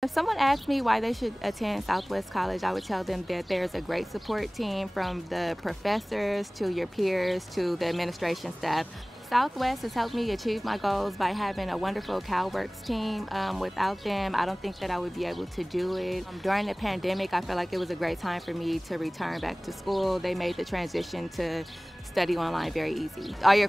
If someone asked me why they should attend Southwest College, I would tell them that there's a great support team from the professors to your peers to the administration staff. Southwest has helped me achieve my goals by having a wonderful CalWORKs team. Um, without them, I don't think that I would be able to do it. Um, during the pandemic, I felt like it was a great time for me to return back to school. They made the transition to study online very easy. All your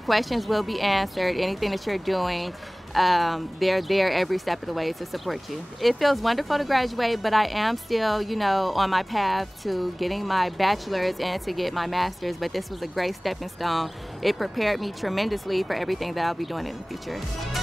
questions will be answered. Anything that you're doing, um, they're there every step of the way to support you. It feels wonderful to graduate, but I am still, you know, on my path to getting my bachelor's and to get my master's, but this was a great stepping stone. It prepared me tremendously for everything that I'll be doing in the future.